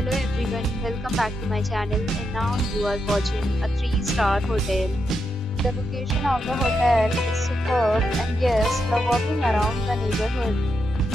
Hello everyone, welcome back to my channel and now you are watching a 3-star hotel. The location of the hotel is superb and guests love walking around the neighborhood.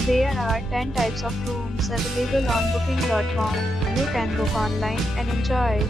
There are 10 types of rooms available on booking.com. You can book online and enjoy.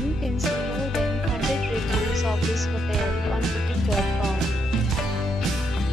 You can see more than 100 reviews of this hotel on booking.com.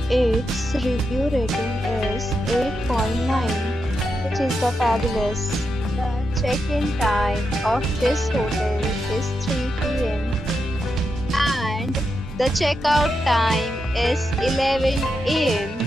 Its review rating is 8.9 which is the fabulous. Check-in time of this hotel is 3 p.m. and the checkout time is 11 a.m.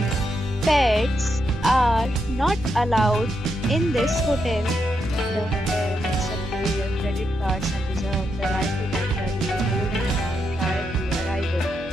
Pets are not allowed in this hotel. The hotel accepts your credit cards and reserves the right to.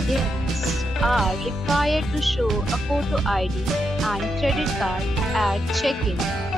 Guests are required to show a photo ID and credit card at check-in.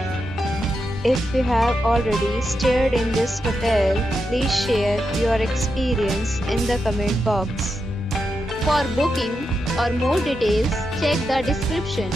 If you have already stayed in this hotel, please share your experience in the comment box. For booking or more details, check the description.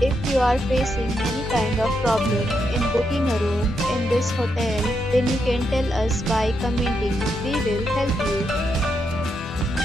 If you are facing any kind of problem in booking a room in this hotel, then you can tell us by commenting. We will help you.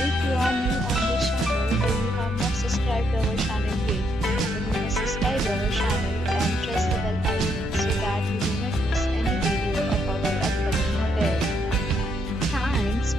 If you are